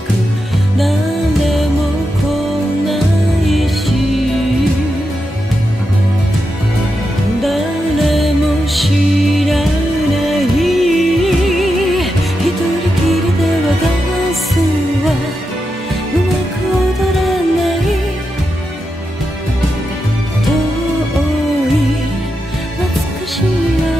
く」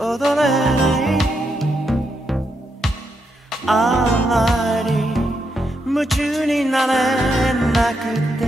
踊れない。あまり夢中になれなくて。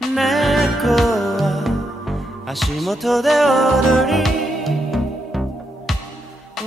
猫は足元で踊り。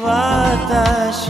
私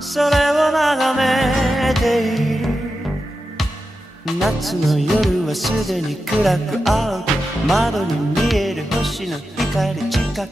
それを眺めている。夏の夜はすでに暗く青く窓に見える星の光近く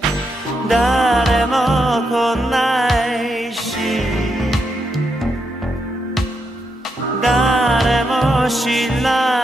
誰も来ないし誰もしない。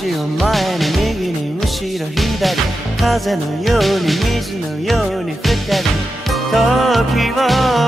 足を前に右に後ろ左風のように水のように降ったり時を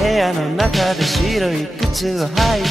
部屋の中で白い靴を履い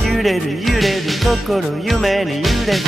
て揺れる揺れる心夢に揺れて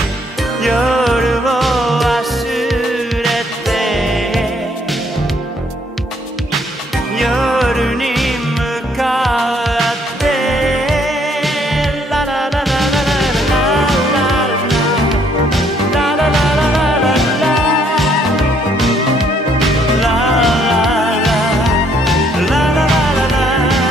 夜を明日